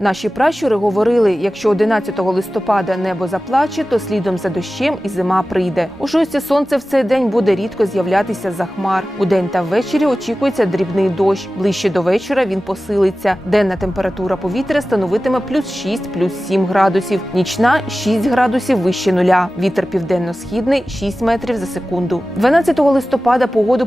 Наші пращури говорили: якщо 11 листопада небо заплаче, то слідом за дощем і зима прийде. У шості сонце в цей день буде рідко з'являтися за хмар. У день та ввечері очікується дрібний дощ. Ближче до вечора він посилиться. Денна температура повітря становитиме плюс 6, плюс 7 градусів. Нічна 6 градусів вище нуля. Вітер південно-східний 6 метрів за секунду. 12 листопада погоду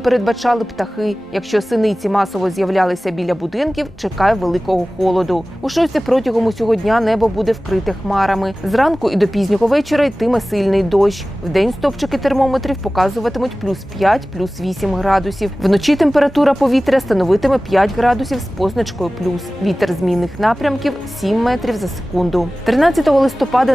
передбачали птахи. Якщо синиці масово з'являлися біля будинків, чекай великого холоду. У шості протягом усього дня небо буде вкрите хмарами. Зранку і до пізнього вечора йтиме сильний дощ. Вдень стовпчики термометрів показуватимуть плюс 5, плюс 8 градусів. Вночі температура повітря становитиме 5 градусів з позначкою плюс. Вітер змінних напрямків 7 метрів за секунду. 13 листопада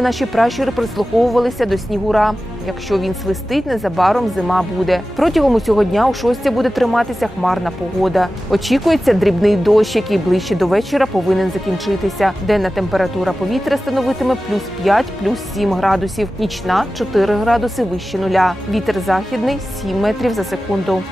наші пращури прислуховувалися до снігура. Якщо він свистить, незабаром зима буде. Протягом усього дня у шостя буде триматися хмарна погода. Очікується дрібний дощ, який ближче до вечора повинен закінчитися. Денна температура повітря становитиме плюс 5, плюс 7 градусів. Нічна 4 градуси вище нуля. Вітер західний 7 метрів за секунду.